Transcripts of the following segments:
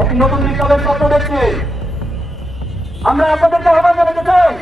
একটি নতুন বিপ্লবের স্বপ্ন দেখছি। আমরা আপনাদেরকে আহ্বান জানাতে চাই,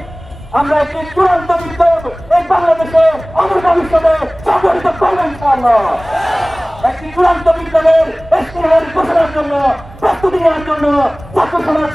আমরা একটি চূড়ান্ত বিপ্লব এই বাংলাদেশে অমর ভবিষ্যতে সংগঠিত করবেন ইনশাআল্লাহ। একটি চূড়ান্ত বিপ্লবের ঘোষণার জন্য, প্রস্তুতি নেওয়ার জন্য ছাত্র সমাজ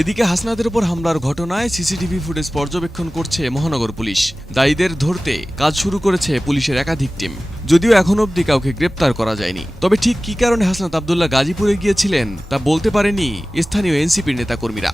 এদিকে হাসনাদের উপর হামলার ঘটনায় সিসিটিভি ফুটেজ পর্যবেক্ষণ করছে মহানগর পুলিশ। দায়ীদের ধরতে কাজ শুরু করেছে পুলিশের একাধিক টিম। যদিও এখন অবধি কাউকে গ্রেপ্তার করা যায়নি। তবে ঠিক কি কারণে হাসনাত আবদুল্লাহ গাজীপুরে গিয়েছিলেন তা বলতে পারেনি স্থানীয় এনসিপির নেতাকর্মীরা।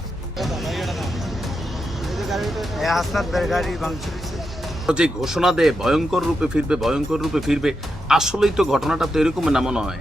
যে ঘোষণা দেয় ভয়ঙ্কর রূপে ফিরবে ভয়ঙ্কর রূপে ফিরবে আসলেই তো ঘটনাটা তো এরকমই না মনে হয়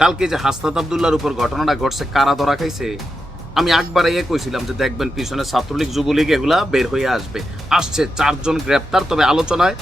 কালকে যে হাসনাত আবদুল্লার উপর ঘটনাটা ঘটছে, কারা ধরা খাইছে? আমি একবার ইয়ে কইছিলাম যে দেখবেন পিছনে ছাত্রলীগ, যুবলীগ এগুলা বের হয়ে আসবে। আসছে চারজন গ্রেপ্তার, তবে আলোচনায়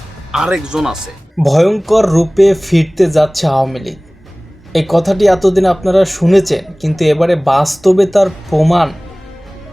আরেকজন আছে। ভয়ঙ্কর রূপে ফিরতে যাচ্ছে আওয়ামী লীগ। এই কথাটি এতদিন আপনারা শুনেছেন, কিন্তু এবারে বাস্তবে তার প্রমাণ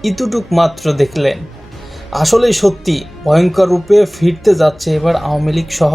ইতুটুক মাত্র দেখলেন। আসলেই সত্যি, ভয়ঙ্কর রূপে ফিরতে যাচ্ছে এবার আওয়ামী লীগ সহ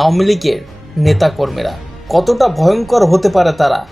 আওয়ামী লীগের নেতাকর্মীরা। কতটা ভয়ঙ্কর হতে পারে তারা?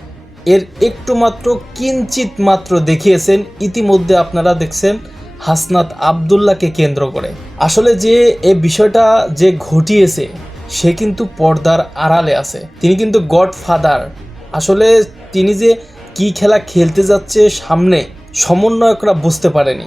এর একটু মাত্র কিঞ্চিত মাত্র দেখিয়েছেন ইতিমধ্যে আপনারা দেখছেন হাসনাত আবদুল্লাহকে কেন্দ্র করে। আসলে যে এ বিষয়টা যে ঘটিয়েছে, সে কিন্তু পর্দার আড়ালে আছে। তিনি কিন্তু গডফাদার। আসলে তিনি যে কি খেলা খেলতে যাচ্ছে সামনে সমন্বয়করা বুঝতে পারেনি।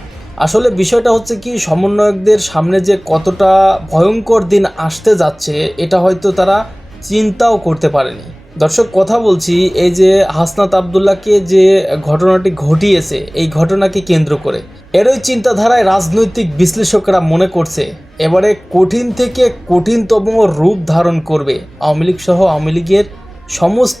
আসলে বিষয়টা হচ্ছে কি, সমন্বয়কদের সামনে যে কতটা ভয়ঙ্কর দিন আসতে যাচ্ছে, এটা হয়তো তারা চিন্তাও করতে পারেনি। দর্শক, কথা বলছি এই যে হাসনাত আবদুল্লাহকে যে ঘটনাটি ঘটিয়েছে, এই ঘটনাকে কেন্দ্র করে। এরই চিন্তাধারায় রাজনৈতিক বিশ্লেষকরা মনে করছে, এবারে কঠিন থেকে কঠিনতম রূপ ধারণ করবে আওয়ামী লীগ সহ আওয়ামী লীগের সমস্ত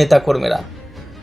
নেতাকর্মীরা।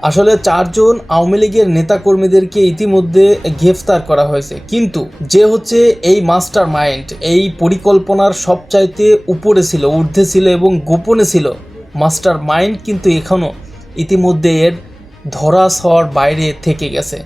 আসলে চারজন আওয়ামী লীগের নেতাকর্মীদেরকে ইতিমধ্যে গ্রেফতার করা হয়েছে। কিন্তু যে হচ্ছে এই মাস্টার মাইন্ড এই পরিকল্পনার সবচাইতে উপরে ছিল, ঊর্ধ্বে ছিল এবং গোপনে ছিল মাস্টার মাইন্ড কিন্তু এখনও ইতিমধ্যে এর ধরা হওয়ার বাইরে থেকে গেছে।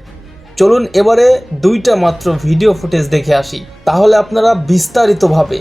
চলুন এবারে দুইটা মাত্র ভিডিও ফুটেজ দেখে আসি। তাহলে আপনারা বিস্তারিতভাবে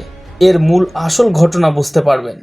এর মূল আসল ঘটনা বুঝতে পারবেন।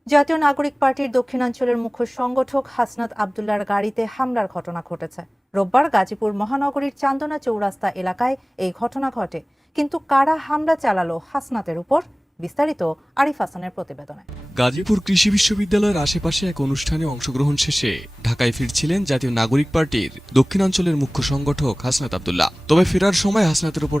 জাতীয় নাগরিক পার্টির দক্ষিণাঞ্চলের মুখ্য সংগঠক হাসনাত আবদুল্লার গাড়িতে হামলার ঘটনা ঘটেছে। রোববার গাজীপুর মহানগরীর চান্দনা চৌরাস্তা এলাকায় এই ঘটনা ঘটে। কিন্তু কারা হামলা চালালো হাসনাতের উপর? বিস্তারিত আরিফ হাসানের প্রতিবেদনে। গাজীপুর কৃষি বিশ্ববিদ্যালয়ের আশেপাশে এক অনুষ্ঠানে অংশগ্রহণ শেষে ঢাকায় ফিরছিলেন জাতীয় নাগরিক পার্টির দক্ষিণাঞ্চলের মুখ্য সংগঠক হাসনাত আবদুল্লাহ। তবে ফেরার সময় হাসনাতের উপর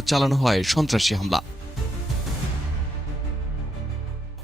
চালানো হয় সন্ত্রাসী হামলা।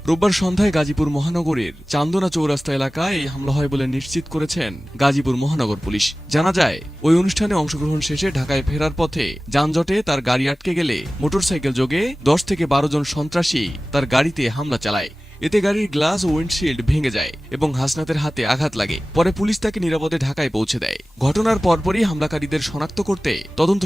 রোববার সন্ধ্যায় গাজীপুর মহানগরের চান্দনা চৌরাস্তা এলাকায় এই হামলা হয় বলে নিশ্চিত করেছেন গাজীপুর মহানগর পুলিশ। জানা যায়, ওই অনুষ্ঠানে অংশগ্রহণ শেষে ঢাকায় ফেরার পথে যানজটে তার গাড়ি আটকে গেলে মোটরসাইকেল যোগে দশ থেকে বারো জন সন্ত্রাসী তার গাড়িতে হামলা চালায়। এতে গাড়ির গ্লাস ও উইন্ডশিল্ড ভেঙে যায় এবং হাসনাতের হাতে আঘাত লাগে। পরে পুলিশ তাকে নিরাপদে ঢাকায় পৌঁছে দেয়। ঘটনার পরপরই হামলাকারীদের শনাক্ত করতে তদন্ত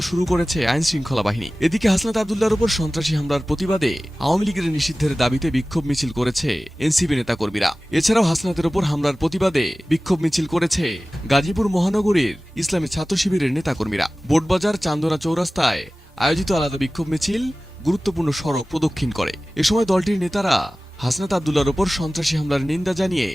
শুরু করেছে আইন শৃঙ্খলা বাহিনী। এদিকে হাসনাত আবদুল্লার উপর সন্ত্রাসী হামলার প্রতিবাদে আওয়ামী লীগের নিষিদ্ধের দাবিতে বিক্ষোভ মিছিল করেছে এনসিপি নেতাকর্মীরা। এছাড়াও হাসনাতের উপর হামলার প্রতিবাদে বিক্ষোভ মিছিল করেছে গাজীপুর মহানগরীর ইসলামী ছাত্র শিবিরের নেতাকর্মীরা। বোটবাজার চান্দনা চৌরাস্তায় আয়োজিত আলাদা বিক্ষোভ মিছিল গুরুত্বপূর্ণ সড়ক প্রদক্ষিণ করে। এ সময় দলটির নেতারা হাসনাত আবদুল্লার ওপর সন্ত্রাসী হামলার নিন্দা জানিয়ে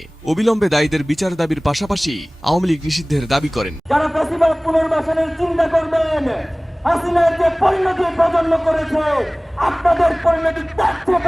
অবিলম্বে দায়ীদের বিচার দাবির পাশাপাশি আওয়ামী লীগ নিষিদ্ধের দাবি করেন। যারা প্রতিবাদ পুনর্বাসনের চিন্তা করবেন হাসিনার যে পরিণতি প্রজন্ম করেছে, আপনাদের পরিণতি তার চেয়ে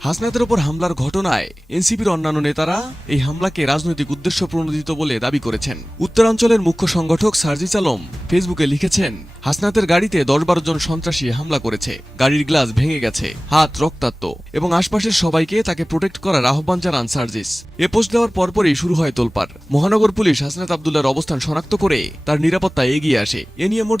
হাসনাতের ওপর হামলার ঘটনায় এনসিপির অন্যান্য নেতারা এই হামলাকে রাজনৈতিক উদ্দেশ্য প্রণোদিত বলে দাবি করেছেন। উত্তরাঞ্চলের মুখ্য সংগঠক সার্জিস আলম ফেসবুকে লিখেছেন, হাসনাতের গাড়িতে দশ বারো জন সন্ত্রাসী হামলা করেছে। গাড়ির গ্লাস ভেঙে গেছে, হাত রক্তাক্ত এবং আশপাশের সবাইকে তাকে প্রোটেক্ট করার আহ্বান জানান সার্জিস। এ পোস্ট দেওয়ার পরপরই শুরু হয় তোলপাড়। মহানগর পুলিশ হাসনাত আবদুল্লার অবস্থান শনাক্ত করে তার নিরাপত্তা এগিয়ে আসে। এ নিয়ে মোট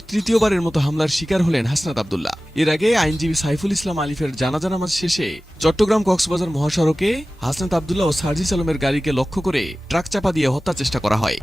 তৃতীয়বারের মতো হামলার শিকার হলেন হাসনাত আবদুল্লাহ। এর আগে আইনজীবী সাইফুল ইসলাম আলিফের জানাজা নামাজ শেষে চট্টগ্রাম কক্সবাজার মহাসড়কে হাসনাত আবদুল্লাহ ও সার্জিস আলমের গাড়িকে লক্ষ্য করে ট্রাক চাপা দিয়ে হত্যার চেষ্টা করা হয়।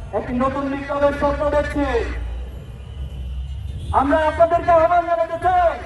আমরা আপনাদেরকে আহ্বান জানাতে চাই,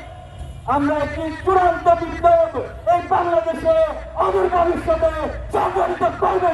আমরা একটি চূড়ান্ত বিপ্লব এই বাংলাদেশে অদূর ভবিষ্যতে সংগঠিত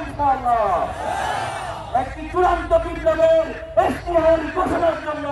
ইনশাআল্লাহ। একটি চূড়ান্ত বিপ্লবের ঘোষণার জন্য,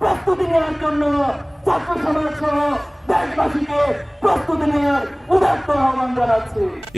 প্রস্তুতি নেওয়ার জন্য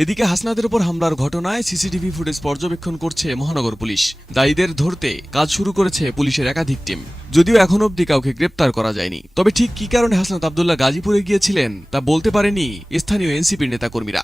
এদিকে হাসনাদের উপর হামলার ঘটনায় সিসিটিভি ফুটেজ পর্যবেক্ষণ করছে মহানগর পুলিশ। দায়ীদের ধরতে কাজ শুরু করেছে পুলিশের একাধিক টিম। যদিও এখন অবধি কাউকে গ্রেপ্তার করা যায়নি। তবে ঠিক কি কারণে হাসনাত আবদুল্লাহ গাজীপুরে গিয়েছিলেন, তা বলতে পারেনি স্থানীয় এনসিপির নেতাকর্মীরা।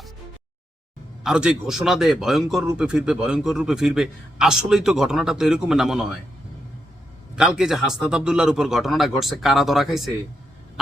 আর যে ঘোষণা দেয়, ভয়ঙ্কর রূপে ফিরবে, ভয়ঙ্কর রূপে ফিরবে, আসলেই তো ঘটনাটা তো এরকম না মনে হয় কালকে যে হাসনাত আবদুল্লার উপর ঘটনাটা ঘটছে, কারা ধরা খাইছে?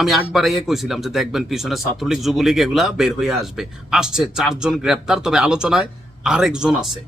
আমি একবার ইয়ে কইছিলাম যে দেখবেন পিছনে ছাত্রলীগ, যুবলীগ এগুলা বের হয়ে আসবে। আসছে চারজন গ্রেপ্তার, তবে আলোচনায় আরেকজন আছে।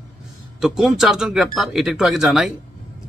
তো কোন চারজন গ্রেপ্তার, এটা একটু আগে জানাই।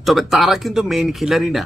তবে তারা কিন্তু মেইন খিলারি না।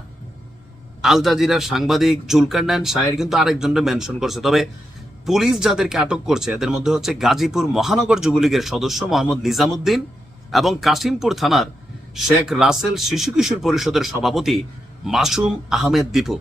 আল জাজিরার সাংবাদিক জুলকান্নান শায়ের কিন্তু আরেকজনকে মেনশন করছে। তবে পুলিশ যাদেরকে আটক করছে, এদের মধ্যে হচ্ছে গাজীপুর মহানগর যুবলীগের সদস্য মোহাম্মদ নিজামুদ্দিন এবং কাশিমপুর থানার শেখ রাসেল শিশু কিশোর পরিষদের সভাপতি মাসুম আহমেদ দীপু।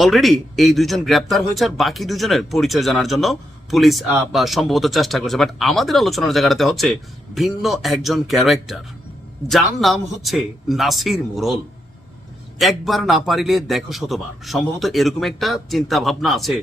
অলরেডি এই দুইজন গ্রেপ্তার হয়েছে আর বাকি দুজনের পরিচয় জানার জন্য পুলিশ সম্ভবত চেষ্টা করছে। বাট আমাদের আলোচনার জায়গাটাতে হচ্ছে ভিন্ন একজন ক্যারেক্টার যার নাম হচ্ছে নাসির মুরল। একবার না পারিলে দেখো শতবার। সম্ভবত এরকম একটা চিন্তা ভাবনা আছে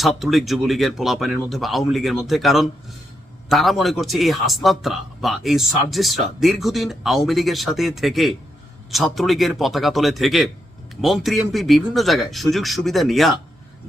ছাত্রলীগ, যুবলীগের পোলাপানের মধ্যে বা আওয়ামী লীগের মধ্যে। কারণ তারা মনে করছে এই হাসনাতরা বা এই সার্জিসরা দীর্ঘদিন আওয়ামী লীগের সাথে থেকে, ছাত্রলীগের পতাকা তলে থেকে, মন্ত্রী, এমপি বিভিন্ন জায়গায় সুযোগ সুবিধা নিয়া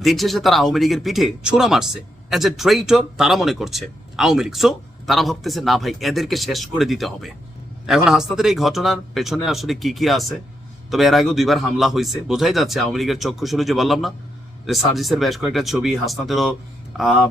দিন শেষে তারা আওয়ামী লীগের পিঠে ছোড়া মারছে। অ্যাজ এ ট্রেইটর তারা মনে করছে আওয়ামী লীগ। সো তারা ভাবতেছে, না ভাই, এদেরকে শেষ করে দিতে হবে। এখন হাসনাতের এই ঘটনার পেছনে আসলে কি কি আছে? তবে এর আগেও দুইবার হামলা হয়েছে বোঝাই যাচ্ছে, আওয়ামী লীগের চক্ষুশুলি যে বললাম না যে সার্জিসের বেশ কয়েকটা ছবি, হাসনাতেরও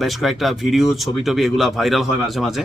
বেশ কয়েকটা ভিডিও ছবি টবি এগুলা ভাইরাল হয় মাঝে মাঝে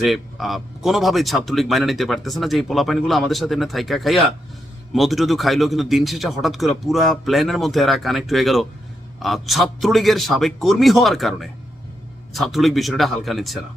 যে আহ, কোনোভাবেই ছাত্রলীগ মাইনে নিতে পারতেছে না যে এই পোলাপাইনগুলো আমাদের সাথে এমনি থাইকা খাইয়া মধু টধু খাইলো কিন্তু দিন শেষে হঠাৎ করে পুরা প্ল্যানের মধ্যে এরা কানেক্ট হয়ে গেল। ছাত্রলীগের সাবেক কর্মী হওয়ার কারণে ছাত্রলীগ বিষয়টা হালকা নিচ্ছে না।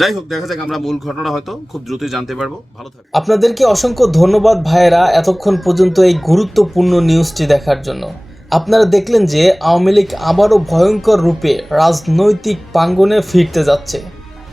যাই হোক দেখা যাক আমরা মূল ঘটনা হয়তো খুব দ্রুতই জানতে পারব। ভালো থাকবে আপনাদেরকে অসংখ্য ধন্যবাদ ভাইয়েরা এতক্ষণ পর্যন্ত এই গুরুত্বপূর্ণ নিউজটি দেখার জন্য। আপনারা দেখলেন যে আওয়ামী লীগ আবারও ভয়ঙ্কর রূপে রাজনৈতিক প্রাঙ্গণে ফিরতে যাচ্ছে।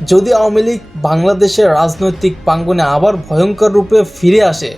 যদি আওয়ামী লীগ বাংলাদেশের রাজনৈতিক প্রাঙ্গণে আবার ভয়ঙ্কর রূপে ফিরে আসে,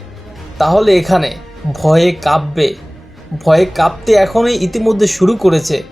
তাহলে এখানে ভয়ে কাঁপবে। ভয়ে কাঁপতে এখনই ইতিমধ্যে শুরু করেছে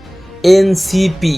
এনসিপি,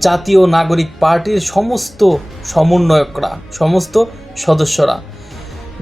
জাতীয় নাগরিক পার্টির সমস্ত সমন্বয়করা, সমস্ত সদস্যরা।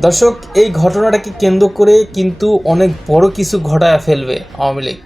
দর্শক, এই ঘটনাটাকে কেন্দ্র করে কিন্তু অনেক বড় কিছু ঘটায় ফেলবে আওয়ামী লীগ।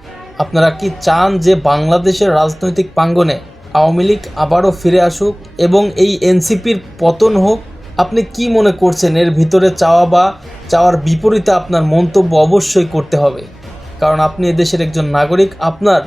আপনারা কি চান যে বাংলাদেশের রাজনৈতিক প্রাঙ্গণে আওয়ামী লীগ আবারও ফিরে আসুক এবং এই এনসিপির পতন হোক? আপনি কি মনে করছেন? এর ভিতরে চাওয়া বা চাওয়ার বিপরীতে আপনার মন্তব্য অবশ্যই করতে হবে। কারণ আপনি এদেশের একজন নাগরিক, আপনার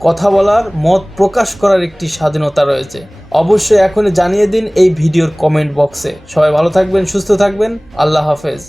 কথা বলার, মত প্রকাশ করার একটি স্বাধীনতা রয়েছে। অবশ্যই এখনই জানিয়ে দিন এই ভিডিওর কমেন্ট বক্সে। সবাই ভালো থাকবেন, সুস্থ থাকবেন। আল্লাহ হাফেজ।